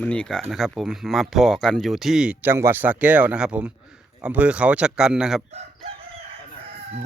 มันนี่กะนะครับผมมาพอกันอยู่ที่จังหวัดสระแก้วนะครับ ผมอำเภอเขาชะกันนะครับ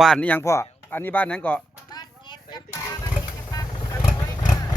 บ้านนี้ยังพ่ออันนี้บ้านนั้นก็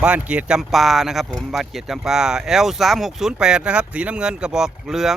บ้านเกียรติจำปานะครับ ผมบ้านเกียรติจำปา L 3 6 0 8 นะครับสีน้ำเงินกระบอกเหลือง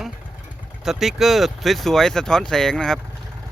สติกเกอร์สวยๆสะท้อนแสงนะครับ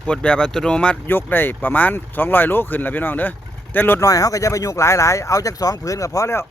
กดแบบอัตโนมัติยกได้ประมาณ 200โลขึ้นแหละพี่น้องเด้อแต่รถหน่อยเขาก็จะไปยกหลายๆเอาจากสองผืนก็พอแล้ว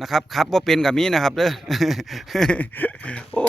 นะครับขับว่าเป็นกับมีนะครับเด้อโอ้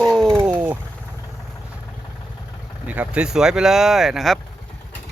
นี่ครับสวยๆไปเลยนะครับ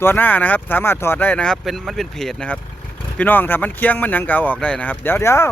ตัวหน้านะครับสามารถถอดได้นะครับ เป็นมันเป็นเพจนะครับ พี่น้องถ้ามันเคียงมันหยังเก่าออกได้นะครับ เดี๋ยวเดี๋ยว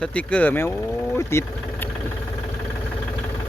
สติกเกอร์แม่โอ้ยติด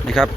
นี่ครับ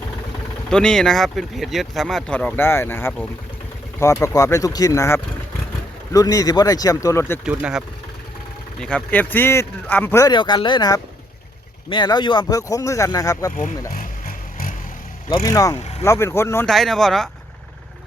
ตัวนี้นะครับเป็นเพจยึดสามารถถอดออกได้นะครับ ผมถอดประกอบได้ทุกชิ้นนะครับ รุ่นนี้สิบ่ได้เชื่อมตัวรถจากจุดนะครับนี่ครับเอฟซีอำเภอเดียวกันเลยนะครับ แม่เราอยู่อำเภอคงคือกันนะครับกับผมนี่แหละเรามีน้อง เราเป็นคนโนนไทยนะพ่อเนาะ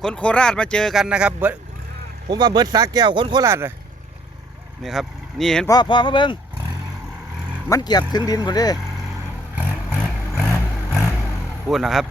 คนโคราชมาเจอกันนะครับเบิดผมว่าเบิร์ดสาแก้วคนโคราชเลยนี่ครับ นี่เห็นพ่อพ่อมาเบิ้งมันเกียบถึงดินหมดเลยพูดนะครับ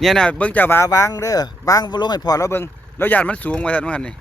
เนี่ยนะเบิ้งจะวาวางเด้อวางลงให้พอแล้วเบิ้งแล้วยานมันสูงไว้ทันมันนี่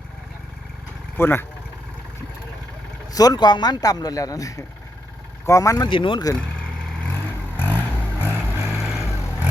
พูดนะ สวนกองมันต่ำลงแล้วนั่นกองมันมันจีนู้นขึ้น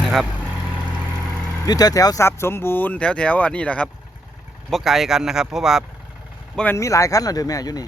นะครับอยู่แถวแถวๆทรัพย์สมบูรณ์แถวแถวอันนี้แหละครับบ่ไกลกันนะครับ เพราะว่าว่ามันมีหลายคันแล้วเด้อแม่อยู่นี่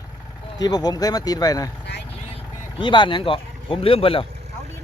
ที่พวกผมเคยมาติดไว้นะมีบ้านหยังเกาะผมลืมเบิดแล้วเขาดิน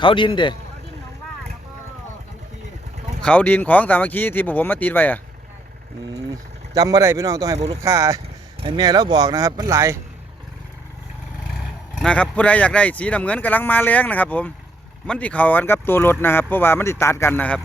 เขาดินเด้เขาดินหนองว่าแล้วก็เขาดินของสามัคคีที่พวกผมมาติดไว้อะอืมจำไม่ได้พี่น้องต้องให้บุลูกค้า ให้แม่แล้วบอกนะครับมันหลายนะครับผู้ใดอยากได้สีน้ำเงินกำลังมาแรงนะครับ ผมมันที่เข้ากันกับตัวรถนะครับ เพราะว่ามันที่ตัดกันนะครับ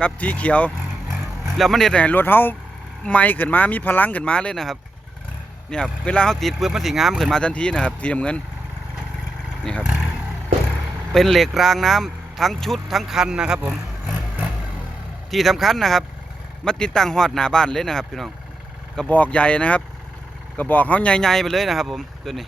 กับสีเขียว แล้วมันเด็ดให้รถเขาไหม้ขึ้นมามีพลังขึ้นมาเลยนะครับเนี่ยเวลาเขาติดเปุ๊บมันสีงามขึ้นมาทันทีนะครับสีน้ำเงินนี่ครับ เป็นเหล็กรางน้ำทั้งชุดทั้งคันนะครับ ผม ที่สำคัญนะครับมาติดตั้งหอดหน้าบ้านเลยนะครับพี่น้องกระบอกใหญ่นะครับ กระบอกเขาใหญ่ๆไปเลยนะครับผมตัวนี้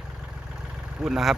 พูดนะครับ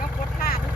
ก็กดผ้าลูก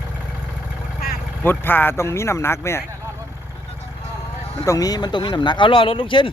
กดผ้าลูกปลดผ่าต้องมีน้ำหนักแม่มันต้องมีมันต้องมีน้ำหนักเอาล่อรถลูกชิ้น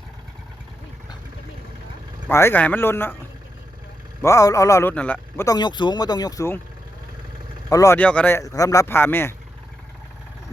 ไปไก่มันล่นเนาะบอกเอาเอาล่อรถนั่นแหละไม่ต้องยกสูงไม่ต้องยกสูง เอาล่อเดียวก็ได้สำหรับผ่าแม่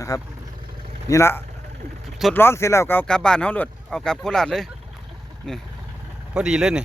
นะครับนี่ละทดลองเสร็จแล้วก็เอากลับบ้านเขารถเอากลับโคราชเลยนี่พอดีเลยนี่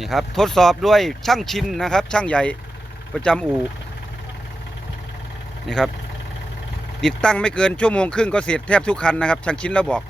นี่ครับทดสอบด้วยช่างชินนะครับ ช่างใหญ่ประจำอู่นี่ครับติดตั้งไม่เกินชั่วโมงครึ่งก็เสร็จแทบทุกคันนะครับ ช่างชิ้นแล้วบอก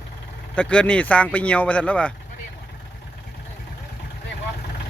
ถ้าเกินนี่สร้างไปเงียวไปทันแล้วป่ะ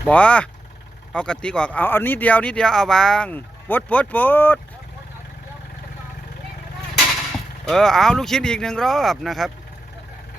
บอเอากระติกออกเอาเอานิดเดียวนิดเดียวเอาวางปดปดปดเออเอาลูกชิ้นอีกหนึ่งรอบนะครับ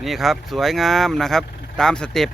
นี่ครับสวยงามนะครับ ตามสเต็ป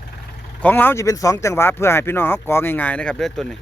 ของเราจะเป็นสองจังหวะเพื่อให้พี่น้องเขากอง่ายๆนะครับเด้อตัวนี้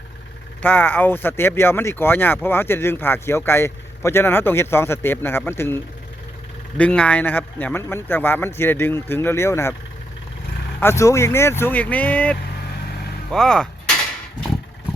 ถ้าเอาสเต็ปเดียวมันที่ก่อยากเพราะว่าเขาจะดึงผ่าเขียวไกลเพราะฉะนั้นเขาต้องเฮ็ดสองสเต็ปนะครับ มันถึงดึงง่ายนะครับเนี่ยมันมันจังหวะมันสิได้ดึงถึงเร็วๆนะครับเอาสูงอีกนิดสูงอีกนิดพอ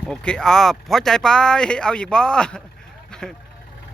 โอเคอ่าพอใจไปเอาอีกบ่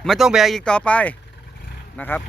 ไม่ต้องแบกอีกต่อไปนะครับ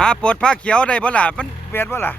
อ่าปลดผ้าเขียวได้บ่ล่ะมันเปลี่ยนบ่ล่ะ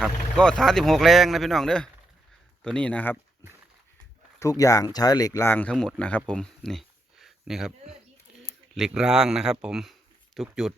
ครับ ก็สาสิบหกแรงนะพี่น้องเด้อตัวนี้นะครับ ทุกอย่างใช้เหล็กรางทั้งหมดนะครับ ผมนี่นี่ครับ เหล็กรางนะครับ ผมทุกจุด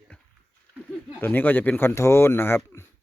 ตัวนี้ก็จะเป็นคอนโทรลนะครับ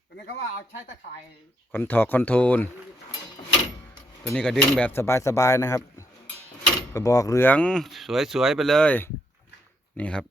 ตอนนี้เขาว่าเอาใช้ตะข่ายคอนทอคอนโทรลตัวนี้ก็ดึงแบบสบายๆนะครับกระบอกเหลืองสวยๆไปเลย นี่ครับ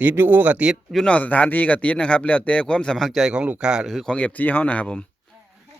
ติดอยู่อู้กับติดอยู่นอกสถานที่กับติดนะครับ แล้วแต่ความสมัครใจของลูกค้าคือของเอฟซีเขานะครับผม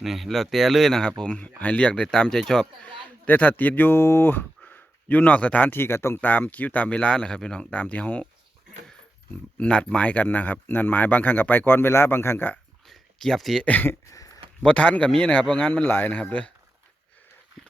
นี่แล้วแต่เลยนะครับ ผมให้เรียกได้ตามใจชอบ แต่ถ้าติดอยู่อยู่นอกสถานที่ก็ต้องตามคิวตามเวลาแหละครับพี่น้องตามที่เขานัดหมายกันนะครับนัดหมายบางครั้งก็ไปก่อนเวลาบางครั้งก็เกียบสิบ่ทันก็มีนะครับเพราะงานมันหลายนะครับเด้อ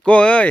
โก้เอ้ย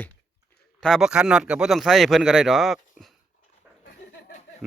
ถ้าบ่คันน็อตก็บ่ต้องใส่ให้เพิ่นก็ได้ดอก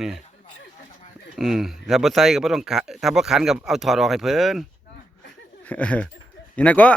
นี่ อืมถ้าบ่ใส่ก็บ่ต้องขะถ้าบ่ขันก็เอาถอดออกให้เพิ่นนี่นะก็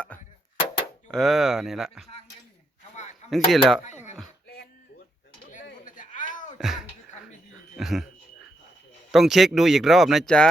เออ นี่ละจังซี่แล้ว ต้องเช็คดูอีกรอบนะจ๊ะ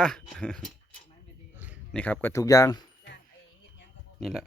นี่ครับก็ทุกอย่าง นี่แหละ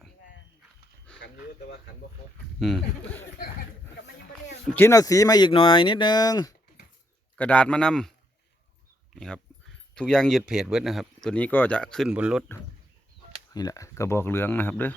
ขันอยู่แต่ว่าขันบ่ครบอืมก็มันยังบ่แล้นเอาสีมาอีกหน่อยนิดนึง กระดาษมานำ นี่ครับ ทุกอย่างยึดเพจเบิดนะครับ ตัวนี้ก็จะขึ้นบนรถนี่แหละกระบอกเหลืองนะครับเด้อ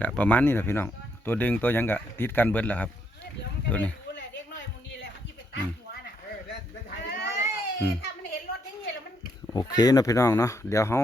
กะประมาณนี้แหละพี่น้อง ตัวดึงตัวหยังกะติดกันเบิดแหละครับเดี๋ยวมันก็ตัวนี้ได้รู้แหละเด็กน้อยหมู่นี้แหละมันสิไปตัดหัวน่ะเออได้ได้ถ่ายเอ้ได้น้อยเลยอืมยถ้ามันเห็นรถอย่างนี้แล้วมันโอเคนะพี่น้องเนาะเดี๋ยวเรา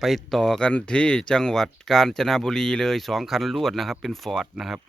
ไปต่อกันที่จังหวัดกาญจนบุรีเลยสองคันรวดนะครับ เป็นฟอร์ดนะครับ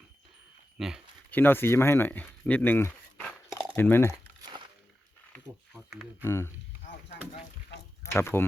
เนี่ยคิดเอาสีมาให้หน่อย นิดนึงเห็นไหมเนี่ย อืมเอาช่างเขาเขาครับผม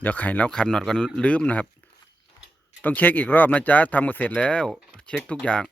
เดี๋ยวไข่แล้วคันหนอดกันลืมนะครับ ต้องเช็คอีกรอบนะจ๊ะทำเสร็จแล้ว เช็คทุกอย่าง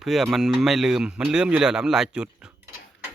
เพื่อมันไม่ลืมมันลืมอยู่แล้วล่ะมันหลายจุด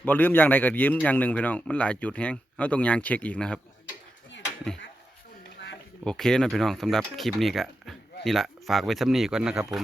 บ่ลืมอย่างใดก็ยืมอย่างหนึ่งพี่น้องมันหลายจุดแฮงเราต้องยางเช็คอีกนะครับนี่โอเคนะพี่น้องสำหรับคลิปนี้ก็นี่แหละฝากไว้สำนีก่อนนะครับ ผม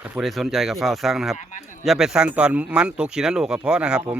ถ้าผู้ใดสนใจกับฝ้าวสร้างนะครับ อย่าไปสั่งตอนมันตกขีนโลกกับเพาะนะครับ ผม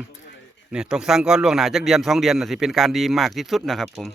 เนี่ยต้องสั่งก้อนล่วงหน้าจักเดือนสองเดือนนะสิเป็นการดีมากที่สุดนะครับผม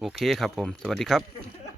โอเคครับผม สวัสดีครับ